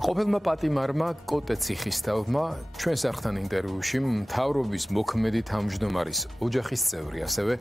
ყოფილმა პატიმარმა კოტე ციხისთავმა ჩვენს არხთან ინტერვიუში მთავრობის მოქმედი თავმჯდომარის ოჯახის წევრი ასევე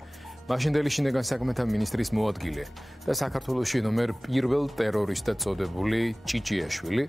მაშინდელი შინაგან საქმეთა მინისტრის მოადგილე და საქართველოსი ნომერ პირველ ტერორისტად წოდებული ჭიჭიაშვილი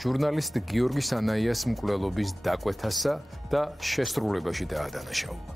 ჟურნალისტ გიორგი სანაიას მკვლელობის დაკვეთასა და შესრულებაში დაადანაშაულა.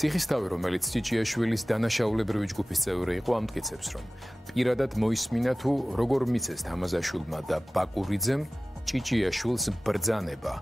ციხისთავი, რომელიც ჭიჭიაშვილის დანაშაულებრივი ჯგუფის წევრი იყო, ამტკიცებს, რომ პირადად მოისმინა თუ როგორ მიცეს თამაზაშვილმა და ბაკურიძემ ჭიჭიაშვილს ბრძანება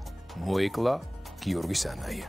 მოეკლა გიორგი სანაია.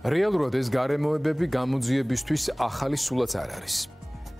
რეალურად ეს გარემოებები გამოძიებისთვის ახალი სულაც არ არის.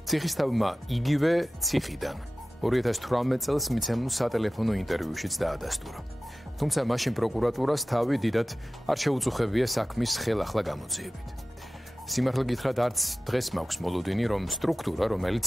ციხისთავმა იგივე ციხიდან 2018 წელს მიცემულ სატელეფონო ინტერვიუშიც დაადასტურა. თუმცა მაშინ პროკურატურას თავი დიდად არ შეუწუხებია საქმის ხელახლა გამოძიებით. სიმართლე გითხრათ, არც დღეს მაქვს მოლოდინი, რომ სტრუქტურა, რომელიც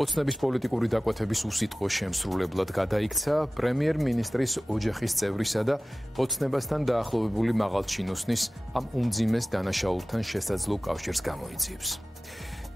ოცნების პოლიტიკური დაკვეთების უსიტყვო შემსრულებლად გადაიქცა პრემიერ-მინისტრის ოჯახის წევრისა და ოცნებასთან დაახლოვებული მაღალჩინოსნის ამ უმძიმეს დანაშაულთან შესაძლო კავშირს გამოიწვევს.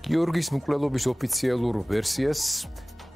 გიორგის მკვლელობის ოფიციალურ ვერსიას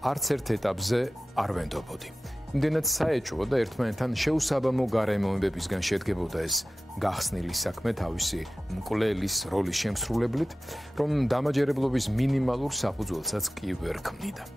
არც ერთ ეტაპზე არ ვენდობოდი. იმდენად საეჭვო და ერთმანეთთან შეუსაბამო გარემოებებისგან შედგებოდა ეს გახსნილი საქმე თავისი მკვლელის როლის შემსრულებლით, რომ დამაჯერებლობის მინიმალურ საფუძველსაც კი ვერ ქმნიდა.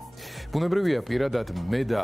ბუნებრივია პირადად მე და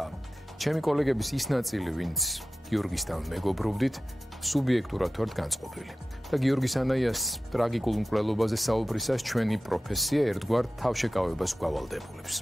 ჩემი კოლეგების ის ნაწილი, ვინც გიორგისთან მეგობრობდით, სუბიექტურად ვართ განწყობილი. და გიორგი სანაიას ტრაგიკულ მკვლელობაზე საუბრისას ჩვენი პროფესია ერთგვარ თავშეკავებას გვავალდებულებს.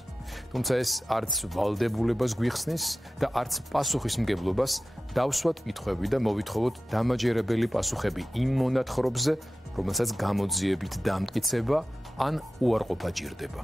თუმცა ეს არც ვალდებულებას გვიხსნის და არც პასუხისმგებლობას დავსვათ კითხვები და მოვითხოვოთ დამაჯერებელი პასუხები იმ მონათხრობზე, რომელსაც გამოძიებით დამტკიცება ან უარყოფა ჭირდება.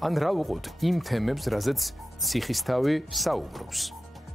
ან რა ვუყოთ იმ თემებს, რაზეც ციხისთავი საუბრობს.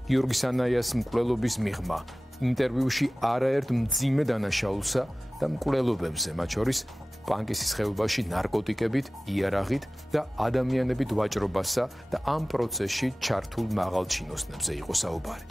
გიორგი სანაიას მკვლელობის მიღმა ინტერვიუში არაერთ მძიმე დანაშაულსა და მკვლელობებზე, მათ შორის პანკისის ხეობაში ნარკოტიკებით, იარაღით და ადამიანებით ვაჭრობასა და ამ პროცესში ჩართულ მაღალჩინოსნებზე იყო საუბარი.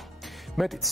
მეტიც,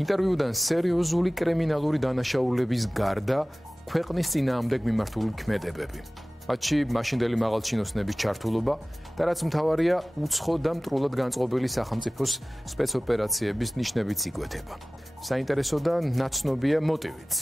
ინტერვიუდან სერიოზული კრიმინალური დანაშაულების გარდა ქვეყნის ძინაამდე მიმართული ქმედებები. მათში მაშინდელი მაღალჩინოსნების ჩართულობა და რაც მთავარია, უცხო და მტრულად განწყობილი სახელმწიფოს სპეცოპერაციების ნიშნებიც იკვეთება. საინტერესო და ნაცნობია მოტივიც.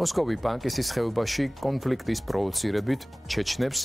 მოსკოვი პანკისის ხეობაში კონფლიქტის პროვოცირებით ჩეჩნებს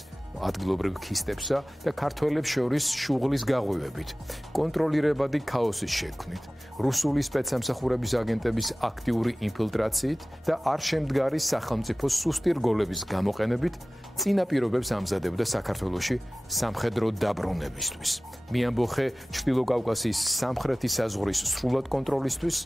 ადგილობრივ ქისტებსა და ქართველებს შორის შუღლის გაღვივებით, კონტროლირებადი ქაოსის შექმნით, რუსული სპეცსამსახურების აგენტების აქტიური ინფილტრაციით და არ შემდგარი სახელმწიფოს სუსტი რგოლების გამოყენებით წინაპირობებს ამზადებდა საქართველოსი სამხედრო დაბრუნებისთვის. მიამბოხე ჩრდილო კავკასიის სამხრეთი საზღვრის სრულად კონტროლისთვის,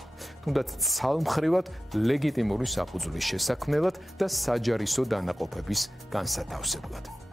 თუნდაც ცალმხრივად ლეგიტიმური საფუძვლის შესაქმნელად და საჯარისო დანაყოფების განსათავსებლად.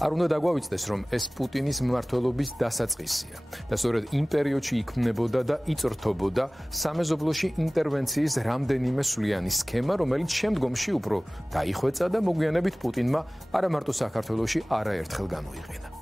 არ უნდა დაგვავიცდეს, რომ ეს პუტინის მმართველობის დასაწყისია და სწორედ იმ პერიოდში იქმნებოდა და იწრთობოდა სამეზობლოში ინტერვენციის რამდენიმე სულიანი სქემა, რომელიც შემდგომში უფრო დაიხვეწა და მოგვიანებით პუტინმა არა მარტო საქართველოსში არაერთხელ გამოიყენა.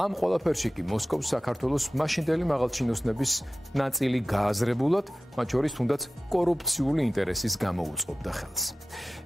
ამ ყველაფერში კი მოსკოვს საქართველოს მაშინდელი მაღალჩინოსნების ნაწილი გააზრებულად, მათ შორის თუნდაც კორუფციული ინტერესის გამოუწყობდა ხელს.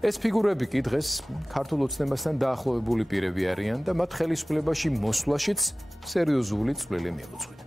ეს ფიგურები კი დღეს ქართულ ოცნებასთან დაახლოებული პირები არიან და მათ ხელისუფლებაში მოსვლაშიც სერიოზული წვლილი მიუძღვით.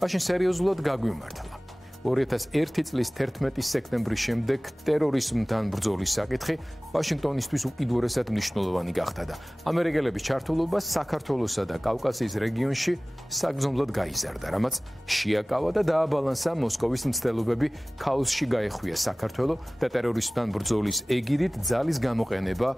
მაშინ სერიოზულად გაგვიმართლა 2001 წლის 11 სექტემბრის შემდეგ ტერორიზმთან ბრძოლის საკითხი ვაშინგტონისთვის უკიდურესად მნიშვნელოვანი გახდა და ამერიკელების ჩართულობა საქართველოსა და კავკასიის რეგიონში საგზომლოდ გაიზარდა, რამაც შეაკავა და დააბალანსა მოსკოვის მცდელობები ქაოსში გაეხვია საქართველო და ტერორიზმთან ბრძოლის ეგიდით ძალის გამოყენება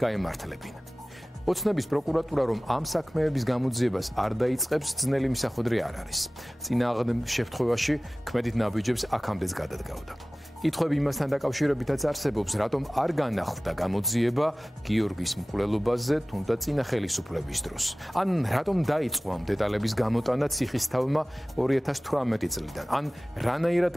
გაემართლებინა. ოცნების პროკურატურა რომ ამ საქმეების გამოძიებას არ დაიწყებს, ძნელი მისახვედრი არ არის. წინააღმდეგ შეფთხოვაში ქმედით ნაბიჯებს აქამდეც გადადგავდა. კითხვები იმასთან დაკავშირებითაც არსებობს, რატომ არ განახლდა გამოძიება გიორგის მკვლელობაზე, თუნდაც წინა ხელისუფლების დროს. ან რატომ დაიწყო ამ დეტალების გამოტანა ციხისთავმა 2018 წლიდან? ან რანაირად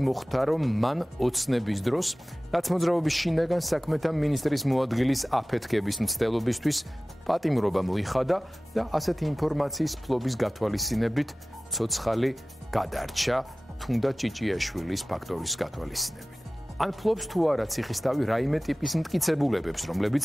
მოხდა, რომ მან ოცნების დროს დაცმოძრაობის შინაგან საქმეთა ministris მოადგილის აფეთქების მცდელობისთვის პატიმრობა მოიხადა და ასეთი ინფორმაციის ფლობის გათვალისწინებით ცოცხალი გადარჩა თუნდაც ჭიჭიაშვილის ფაქტორის გათვალისწინებით. ან ფლობს თუ არა ციხისთავი რაიმე ტიპის მტკიცებულებებს, რომლებიც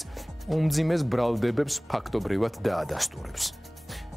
უმძიმეს ბრალდებებს ფაქტობრივად დაადასტურებს.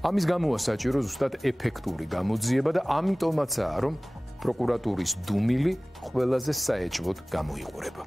ამის გამოა საჭირო ზუსტად ეფექტური გამოძიება და ამიტომაცაა, რომ პროკურატურის დუმილი ყველაზე საეჭვოდ გამოიყურება.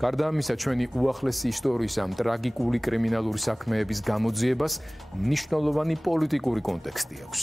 გარდა ამისა, ჩვენი უახლესი ისტორიის ამ ტრაგიკული კრიმინალური საქმეების გამოძიებას მნიშვნელოვანი პოლიტიკური კონტექსტი აქვს.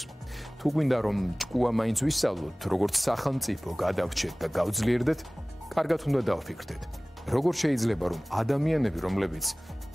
თუ გვინდა რომ ჭკუა მაინც ვისწავლოთ, როგორც სახელმწიფო გადავრჩეთ და გავძლიერდეთ, კარგად უნდა დავფიქრდეთ. როგორ შეიძლება რომ ადამიანები, რომლებიც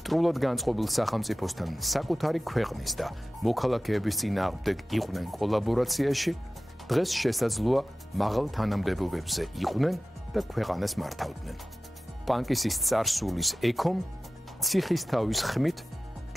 ტრულად განწყობილ სახელმწიფოსთან საკუთარი ქვეყნის და მოქალაქეების წინააღმდეგ იყვნენ კოლაბორაციაში, დღეს შესაძლოა მაღალ თანამდებობებზე იყვნენ და ქვეყანას მართავდნენ. პანკისის царსულის ეკომ ციხის თავის ხმით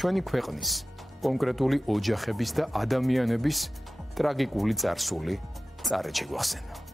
ჩვენი ქვეყნის კონკრეტული ოჯახების და ადამიანების ტრაგიკული царსული წარეჩი გვახსენა.